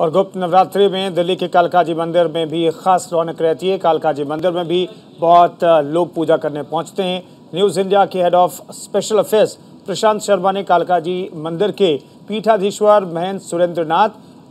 और गुप्त नवरात्रि में, दिल्ली के कालकाजी मंदिर में भी खास रौनक रहती है। कालकाजी मंदिर में भी बहुत लोग पूजा करने पहुँचते हैं। न्यूज़ इंडिया के head of special affairs Prashant Sharma ने कालकाजी मंदिर के पीठाधीश्वर महेंद्र सुरेंद्र नाथ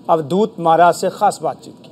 अवधूत महाराज से खास बातचीत की।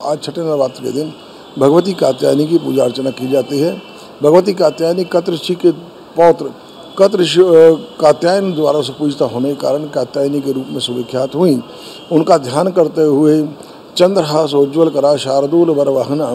आज छठे नवरात्र के दिन भगवती कात्यायनी की पूजा अर्चना की जाती है। भगवती कात्यायनी कत्र के पौत्र कत्र कात्यायन द्वारा से पूजता होने के कारण कात्यायनी के रूप में सुविख्यात हुई। उनका ध्यान करते हुए चंद्रहास उज्ज्वल करा, शार्दूल वरवाहना,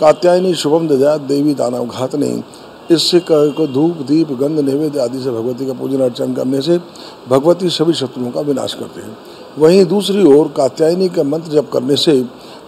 कात्यायनी शुभम दया, देवी दानव घात ने इससे को धूप, दीप, गंध, नैवेद्य आदि से भगवती का पूजन अर्चन करने से भगवती सभी शत्रुओं का विनाश करते हैं। वहीं दूसरी ओर कात्यायनी का मंत्र जप करने से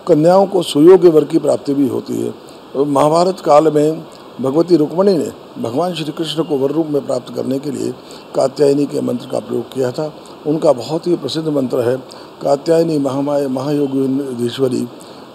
कन्याओं को सुयोग्य वर की प्राप्ति भी होती है। महाभारत काल में भगवती रुक्मणी ने भगवान श्री कृष्ण को वर रूप में प्राप्त करने के लिए कात्यायनी के मंत्र का प्रयोग किया था। उनका बहुत ही प्रसिद्ध मंत्र है, कात्यायनी महामाय महायोगीश्वरी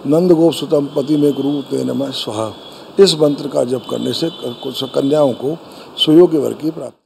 नंद गोप सुतम पति में गुरु ते नम, स्वाहा। इस मंत्र का जप करने से कन्याओं को सुयोग्य वर की प्राप्ति